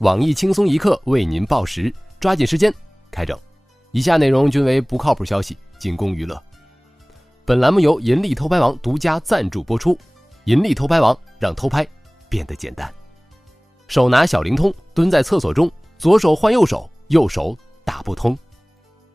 网易轻松一刻为您报时，抓紧时间开整。以下内容均为不靠谱消息，仅供娱乐。本栏目由银利偷拍王独家赞助播出。银利偷拍王让偷拍变得简单。手拿小灵通蹲在厕所中，左手换右手，右手打不通。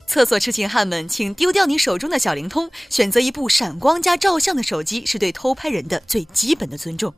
厕所痴情汉们，请丢掉你手中的小灵通，选择一部闪光加照相的手机，是对偷拍人的最基本的尊重。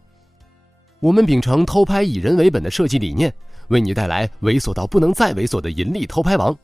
我们秉承偷拍以人为本的设计理念。为你带来猥琐到不能再猥琐的银利偷拍王，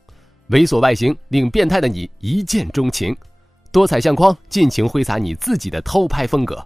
猥琐外形令变态的你一见钟情，多彩相框尽情挥洒你自己的偷拍风格，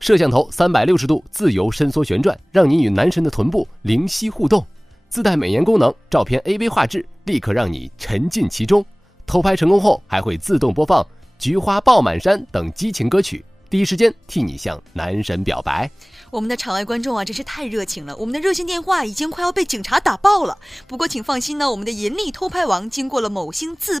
摄像头三百六十度自由伸缩旋转，让你与男神的臀部灵犀互动，自带美颜功能，照片 AV 画质立刻让你沉浸其中。偷拍成功后还会自动播放《菊花爆满山》等激情歌曲。第一时间替你向男神表白。我们的场外观众啊，真是太热情了。我们的热线电话已经快要被警察打爆了。不过请放心呢，我们的银利偷拍王经过了某星自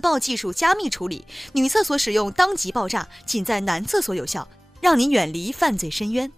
爆技术加密处理，女厕所使用当即爆炸，仅在男厕所有效，让您远离犯罪深渊。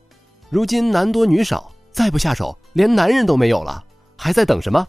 如今男多女少，再不下手，连男人都没有了，还在等什么？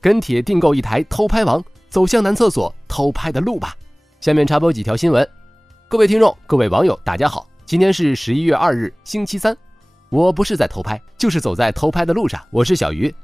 跟帖订购一台偷拍王，走向男厕所偷拍的路吧。下面插播几条新闻。各位听众，各位网友，大家好。今天是十一月二日，星期三。我不是在偷拍，就是走在偷拍的路上。我是小鱼。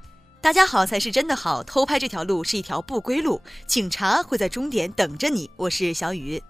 大家好才是真的好，偷拍这条路是一条不归路，警察会在终点等着你。我是小雨。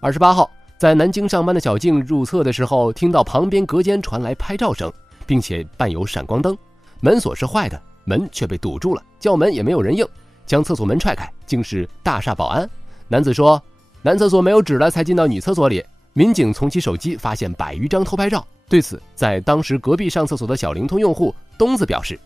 二十八号，在南京上班的小静入厕的时候，听到旁边隔间传来拍照声，并且伴有闪光灯。门锁是坏的，门却被堵住了，叫门也没有人应。将厕所门踹开，竟是大厦保安。男子说：“男厕所没有纸了，才进到女厕所里。”民警从其手机发现百余张偷拍照。对此，在当时隔壁上厕所的小灵通用户东子表示：“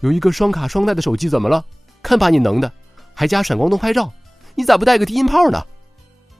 有一个双卡双待的手机怎么了？看把你能的，还加闪光灯拍照，你咋不带个低音炮呢？”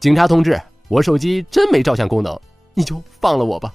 警察同志，我手机真没照相功能，你就放了我吧。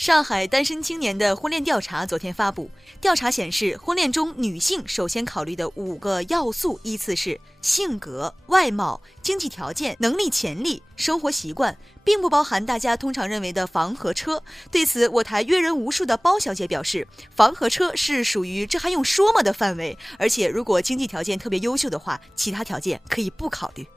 上海单身青年的婚恋调查昨天发布。调查显示，婚恋中女性首先考虑的五个要素依次是性格、外貌、经济条件、能力、潜力、生活习惯，并不包含大家通常认为的房和车。对此，我台阅人无数的包小姐表示，房和车是属于这还用说吗的范围，而且如果经济条件特别优秀的话，其他条件可以不考虑。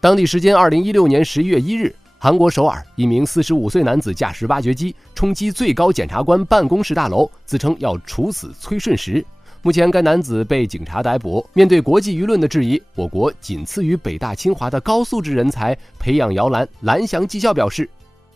当地时间二零一六年十一月一日。韩国首尔一名四十五岁男子驾驶挖掘机冲击最高检察官办公室大楼，自称要处死崔顺实。目前，该男子被警察逮捕。面对国际舆论的质疑，我国仅次于北大清华的高素质人才培养摇篮蓝翔技校表示：“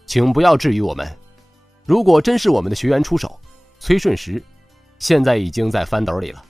请不要质疑我们，如果真是我们的学员出手，崔顺实现在已经在翻斗里了。”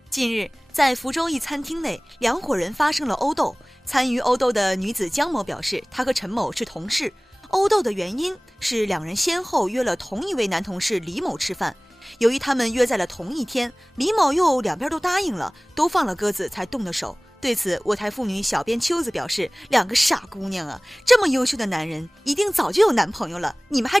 近日，在福州一餐厅内，两伙人发生了殴斗。参与殴斗的女子江某表示，她和陈某是同事，殴斗的原因是两人先后约了同一位男同事李某吃饭。由于他们约在了同一天，李某又两边都答应了，都放了鸽子才动的手。对此，我台妇女小编秋子表示：“两个傻姑娘啊，这么优秀的男人一定早就有男朋友了，你们还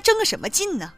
争个什么劲呢？”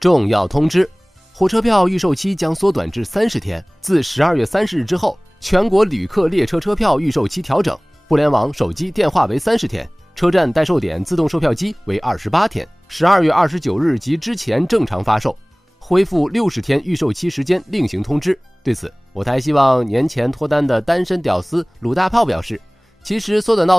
重要通知。火车票预售期将缩短至三十天，自十二月三十日之后，全国旅客列车车票预售期调整，互联网、手机、电话为三十天，车站代售点自动售票机为二十八天，十二月二十九日及之前正常发售，恢复六十天预售期时间另行通知。对此，我台希望年前脱单的单身屌丝鲁大炮表示，其实缩短到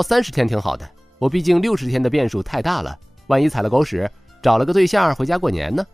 三十天挺好的，我毕竟六十天的变数太大了，万一踩了狗屎，找了个对象回家过年呢？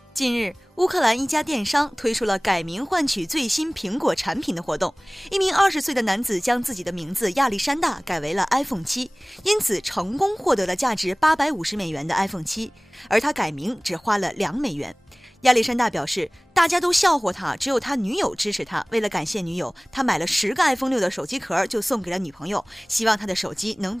近日，乌克兰一家电商推出了改名换取最新苹果产品的活动。一名二十岁的男子将自己的名字亚历山大改为了 iPhone 七，因此成功获得了价值八百五十美元的 iPhone 七。而他改名只花了两美元。亚历山大表示，大家都笑话他，只有他女友支持他。为了感谢女友，他买了十个 iPhone 六的手机壳，就送给了女朋友，希望他的手机能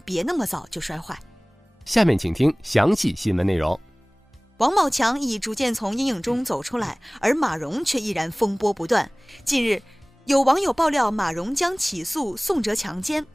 别那么早就摔坏。下面请听详细新闻内容。王宝强已逐渐从阴影中走出来，而马蓉却依然风波不断。近日，有网友爆料马蓉将起诉宋哲强奸。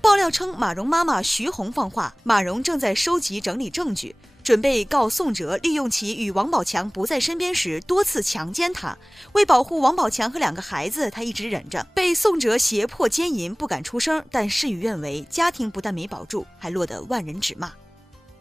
爆料称，马蓉妈妈徐红放话，马蓉正在收集整理证据，准备告宋哲利用其与王宝强不在身边时多次强奸她。为保护王宝强和两个孩子，她一直忍着，被宋哲胁迫奸淫，不敢出声，但事与愿违，家庭不但没保住，还落得万人指骂。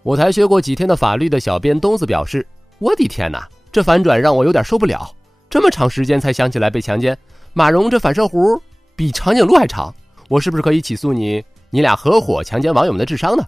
我台学过几天的法律的小编东子表示：“我的天哪，这反转让我有点受不了。这么长时间才想起来被强奸。马蓉这反射弧比长颈鹿还长，我是不是可以起诉你？你俩合伙强奸网友们的智商呢？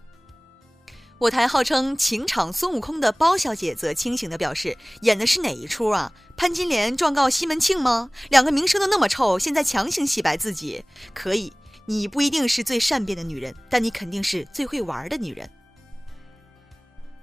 我台号称情场孙悟空的包小姐则清醒地表示：“演的是哪一出啊？潘金莲状告西门庆吗？两个名声都那么臭，现在强行洗白自己，可以。你不一定是最善变的女人，但你肯定是最会玩的女人。”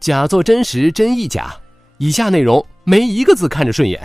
假作真实，真亦假。以下内容没一个字看着顺眼。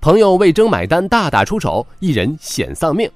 朋友为争买单大打出手，一人险丧命。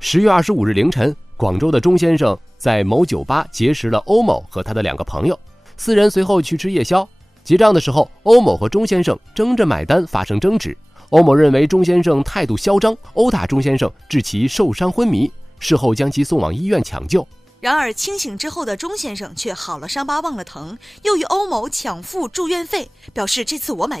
十月二十五日凌晨。广州的钟先生在某酒吧结识了欧某和他的两个朋友，四人随后去吃夜宵。结账的时候，欧某和钟先生争着买单发生争执。欧某认为钟先生态度嚣张，殴打钟先生致其受伤昏迷，事后将其送往医院抢救。然而清醒之后的钟先生却好了伤疤忘了疼，又与欧某抢付住院费，表示这次我买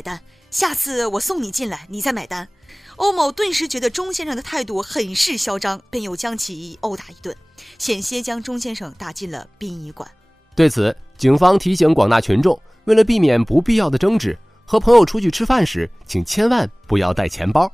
单，下次我送你进来，你再买单。欧某顿时觉得钟先生的态度很是嚣张，便又将其殴打一顿，险些将钟先生打进了殡仪馆。对此，警方提醒广大群众，为了避免不必要的争执，和朋友出去吃饭时，请千万不要带钱包。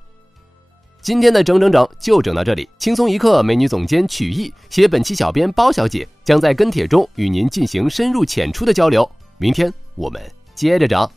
今天的整整整就整到这里，轻松一刻，美女总监曲艺携本期小编包小姐将在跟帖中与您进行深入浅出的交流。明天我们接着整。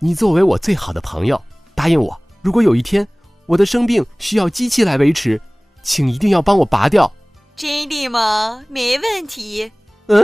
你作为我最好的朋友，答应我，如果有一天。我的生病需要机器来维持，请一定要帮我拔掉。真的吗？没问题。嗯，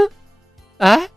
哎，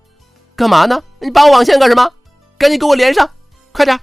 干嘛呢？你拔我网线干什么？赶紧给我连上，快点。